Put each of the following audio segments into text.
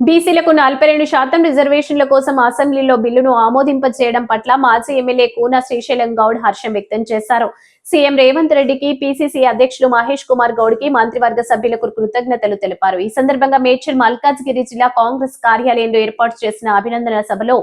బీసీలకు నలభై రెండు శాతం రిజర్వేషన్ల కోసం అసెంబ్లీలో బిల్లును ఆమోదింపచేయడం పట్ల మాజీ ఎమ్మెల్యే కూన శ్రీశైలం గౌడ్ హర్షం వ్యక్తం చేశారు. సీఎం రేవంత్ రెడ్డికి పీసీసీ అధ్యక్షులు మహేష్ కుమార్ గౌడ్కి మంత్రివర్గ సభ్యులకు కృతజ్ఞతలు తెలిపారు. ఈ సందర్భంగా మేడ్చల్ మల్కాజ్గిరి జిల్లా కాంగ్రెస్ కార్యాలయంలో ఏర్పాటు చేసిన అభినందన సభలో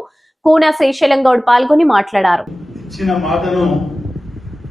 కూన శ్రీశైలం గౌడ్ పాల్గొని మాట్లాడారు. ఇచ్చిన మాటను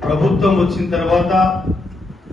ప్రభుత్వం వచ్చిన తర్వాత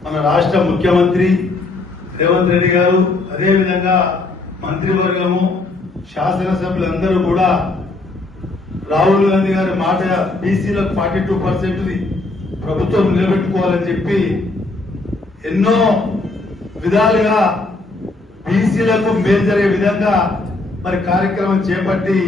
మన రాష్ట్ర ముఖ్యమంత్రి రేవంత్ రెడ్డి గారు అదేవిధంగా మంత్రివర్గము శాసనసభ్యులందరూ కూడా రాహుల్ గాంధీ గారి మాట బీసీలకు ఫార్టీ టూ పర్సెంట్ ప్రభుత్వం నిలబెట్టుకోవాలని చెప్పి ఎన్నో విధాలుగా బీసీలకు మేలు జరిగే విధంగా మరి కార్యక్రమం చేపట్టి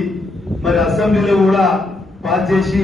మరి అసెంబ్లీలో కూడా పాస్ చేసి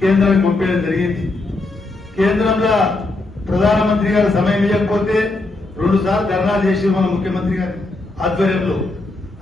కేంద్రానికి పంపేయడం జరిగింది. కేంద్రంలో ప్రధానమంత్రి గారు సమయం ఇవ్వకపోతే రెండు సార్లు ధర్నా చేసి మన ముఖ్యమంత్రి గారు. ఆధ్వర్యంలో.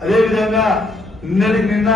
అదేవిధంగా నిన్నటికి నిన్న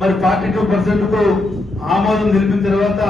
మరి ఫార్టీ టూ పర్సెంట్కు ఆమోదం తెలిపిన తర్వాత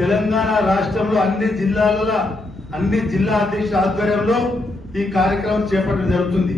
తెలంగాణ రాష్ట్రంలో అన్ని జిల్లాలలో అన్ని జిల్లా అధ్యక్షుల ఆధ్వర్యంలో ఈ కార్యక్రమం చేపట్టడం జరుగుతుంది.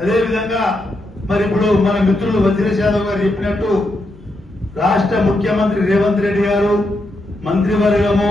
అదేవిధంగా మరి ఇప్పుడు మన మిత్రులు వజ్రేష్ యాదవ్ గారు చెప్పినట్టు రాష్ట్ర ముఖ్యమంత్రి రేవంత్ రెడ్డి గారు మంత్రివర్గము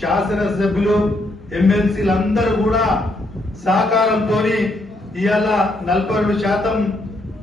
శాసనసభ్యులు ఎమ్మెల్సీలు అందరూ కూడా సహకారంతో ఇవాళ నలభై రెండు శాతం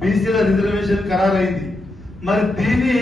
బీసీల రిజర్వేషన్ ఖరారైంది. మరి దీన్ని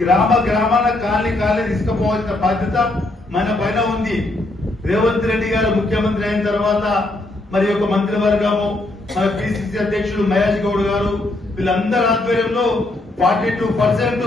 గ్రామ గ్రామాల కాలనీ కాలనీ తీసుకుపోవాల్సిన బాధ్యత మన పైన ఉంది. రేవంత్ రెడ్డి గారు ముఖ్యమంత్రి అయిన తర్వాత మరి యొక్క మంత్రివర్గము మన పిసిసి అధ్యక్షుడు మహేష్ గౌడ్ గారు వీళ్ళందరి ఆధ్వర్యంలో ఫార్టీ టూ పర్సెంట్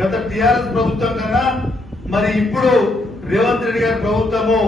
గత టిఆర్ఎస్ ప్రభుత్వం కన్నా మరి ఇప్పుడు రేవంత్ రెడ్డి గారి ప్రభుత్వము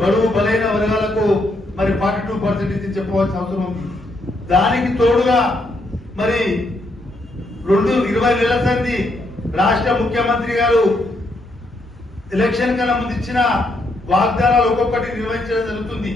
బడుగు బలైన వర్గాలకు మరి ఫార్టీ టూ పర్సెంట్ ఇచ్చి చెప్పవలసిన అవసరం ఉంది. దానికి తోడుగా మరి రెండు ఇరవై నెలల సంది రాష్ట్ర ముఖ్యమంత్రి గారు ఎలక్షన్ కన్నా ముందు ఇచ్చిన వాగ్దానాలు ఒక్కొక్కటి నిర్వహించడం జరుగుతుంది.